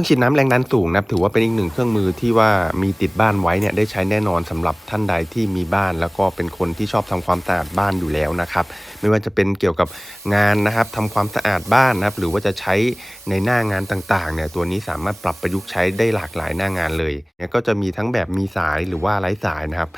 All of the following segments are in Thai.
รื่องฉีดน้ำแรงดันสูงนะครับถือว่าเป็นอีกหนึ่งเครื่องมือที่ว่ามีติดบ้านไว้เนี่ยได้ใช้แน่นอนสำหรับท่านใดที่มีบ้าน แล้วก็เป็นคนที่ชอบทำความสะอาดบ้านอยู่แล้วนะครับ ไม่ว่าจะเป็นเกี่ยวกับงานนะครับทำความสะอาดบ้านนะครับ หรือว่าจะใช้ในหน้างานต่างๆเนี่ยตัวนี้สามารถปรับประยุกต์ใช้ได้หลากหลายหน้างานเลยเนี่ยก็จะมีทั้งแบบมีสายหรือว่าไร้สายนะครับ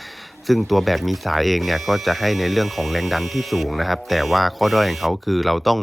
ซึ่งตัวแบบมีสายเองเนี่ยก็จะให้ในเรื่องของแรงดันที่สูงนะครับ แต่ว่าข้อด้อยของเขาคือเราต้อง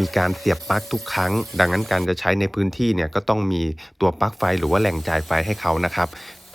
มีการเสียบปลั๊กทุกครั้ง ดังนั้นการจะใช้ในพื้นที่เนี่ยก็ต้องมีตัวปลั๊กไฟหรือว่าแหล่งจ่ายไฟให้เขานะครับ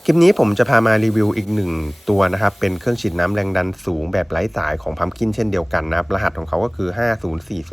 คลิปนี้ผมจะพามารีวิวอีกหนึ่งตัวนะครับ เป็นเครื่องฉีดน้ำแรงดันสูงแบบไร้สายของพัมคินเช่นเดียวกันนะครับ รหัสของเขาก็คือ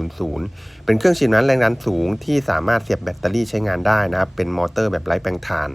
50400 เป็นเครื่องฉีดน้ำแรงดันสูงที่สามารถเสียบแบตเตอรี่ใช้งานได้นะครับ เป็นมอเตอร์แบบไร้แปลงถ่าน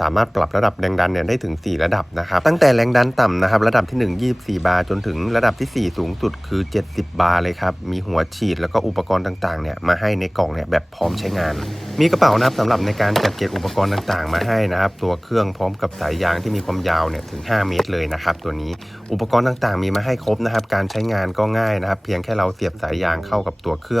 สามารถปรับระดับแรงดันเนี่ยได้ถึง 4 ระดับนะครับ ตั้งแต่แรงดันต่ำนะครับ ระดับที่ 1 24 บาร์จนถึงระดับที่ 4 สูงสุดคือ 70 บาร์เลยครับ มีหัวฉีดแล้วก็อุปกรณ์ต่างๆเนี่ยมาให้ในกล่องเนี่ยแบบพร้อมใช้งาน มีกระเป๋านะครับสำหรับในการจัดเก็บอุปกรณ์ต่างๆ มาให้นะครับ ตัวเครื่องพร้อมกับสายยางที่มีความยาวเนี่ยถึง 5 เมตรเลยนะครับตัวนี้อุปกรณ์ต่างๆ มีมาให้ครบนะครับการใช้งานก็ง่ายนะครับ เพียงแค่เราเสียบสายยางเข้ากับตัวเครื่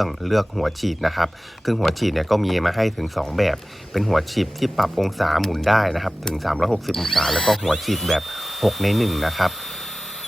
องเลือกหัวฉีดนะครับซึ่งหัวฉีดเนี่ยก็มีมาให้ถึง 2 แบบ เป็นหัวฉีดที่ปรับองศาหมุนได้นะครับถึง 360 องศา แล้วก็หัวฉีดแบบ 6 ใน1นะครับ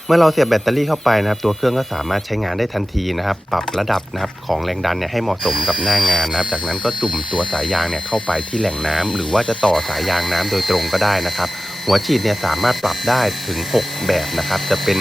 เมื่อเราเสียบแบตเตอรี่เข้าไปนะครับ ตัวเครื่องก็สามารถใช้งานได้ทันทีนะครับ ปรับระดับนะครับของแรงดันเนี่ยให้เหมาะสมกับหน้างานนะครับ จากนั้นก็จุ่มตัวสายยางเนี่ยเข้าไปที่แหล่งน้ำหรือว่าจะต่อสายยางน้ำโดยตรงก็ได้นะครับ หัวฉีดเนี่ยสามารถปรับได้ถึง 6 แบบนะครับ จะเป็น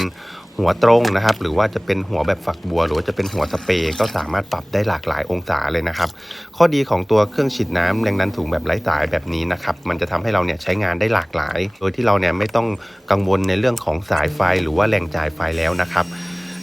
หัวตรงนะครับ หรือว่าจะเป็นหัวแบบฝักบัว หรือว่าจะเป็นหัวสเปรย์ก็สามารถปรับได้หลากหลายองศาเลยนะครับ ข้อดีของตัวเครื่องฉีดน้ำแรงดันสูงแบบไร้สายแบบนี้นะครับมันจะทำให้เราเนี่ยใช้งานได้หลากหลาย โดยที่เราเนี่ยไม่ต้องกังวลในเรื่องของสายไฟหรือว่าแรงจ่ายไฟแล้วนะครับ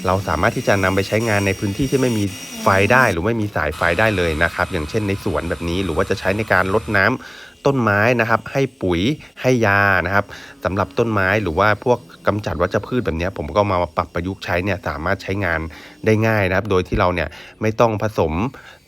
เราสามารถที่จะนำไปใช้งานในพื้นที่ที่ไม่มีไฟได้หรือไม่มีสายไฟได้เลยนะครับ อย่างเช่นในสวนแบบนี้หรือว่าจะใช้ในการลดน้ำต้นไม้นะครับ ให้ปุ๋ยให้ยานะครับสำหรับต้นไม้หรือว่าพวกกำจัดวัชพืชแบบนี้ผมก็มาปรับประยุกต์ใช้เนี่ยสามารถใช้งานได้ง่ายนะครับ โดยที่เราเนี่ยไม่ต้องผสม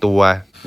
ตัว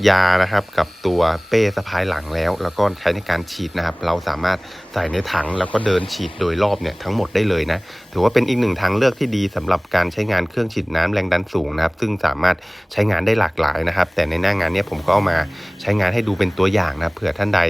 ยานะครับกับตัวเป้สะพายหลังแล้ว แล้วก็ใช้ในการฉีดนะครับ เราสามารถใส่ในถังแล้วก็เดินฉีดโดยรอบเนี่ยทั้งหมดได้เลยนะถือว่าเป็นอีกหนึ่งทางเลือกที่ดีสำหรับการใช้งานเครื่องฉีดน้ำแรงดันสูงนะครับ ซึ่งสามารถใช้งานได้หลากหลายนะครับ แต่ในหน้างานเนี้ผมก็เอามาใช้งานให้ดูเป็นตัวอย่างนะครับเผื่อท่านใด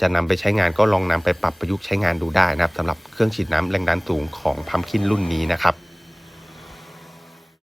จะนำไปใช้งานก็ลองนำไปปรับประยุกต์ใช้งานดูได้นะครับสำหรับเครื่องฉีดน้ำแรงดันสูงของพัมคินรุ่นนี้นะครับ